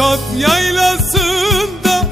Top yaylasında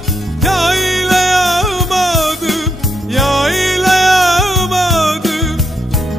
yaylayamadım Yaylayamadım.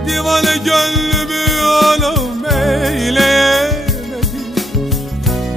Divane gönlümü anam eyleyemedim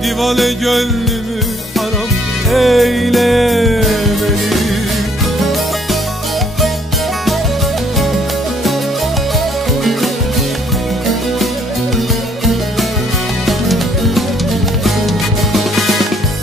Divane gönlümü anam eyleyemedim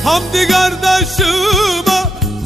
Hamdi kardeşime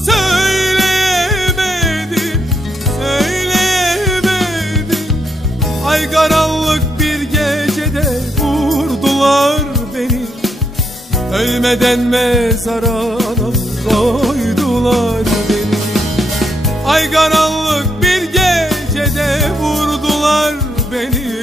söyleyemedim, söyleyemedim. Ay karanlık bir gecede vurdular beni. Ölmeden mezara koydular beni. Ay karanlık bir gecede vurdular beni.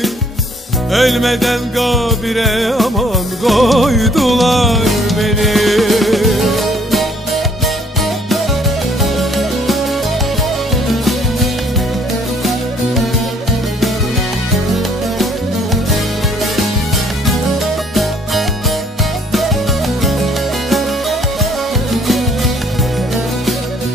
Ölmeden kabire aman koydular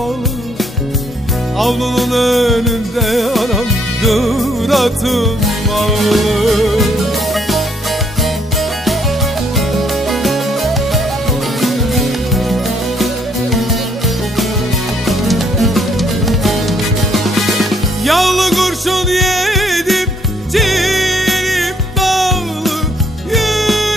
balı. Avlunun önünde anam kıratım balı.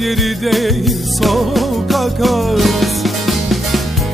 Yeri değil Sokak arası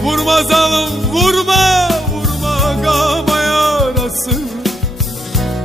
Vurma zalim vurma Vurma kalma yarası.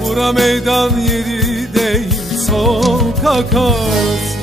Bura meydan yeri değil Sokak arası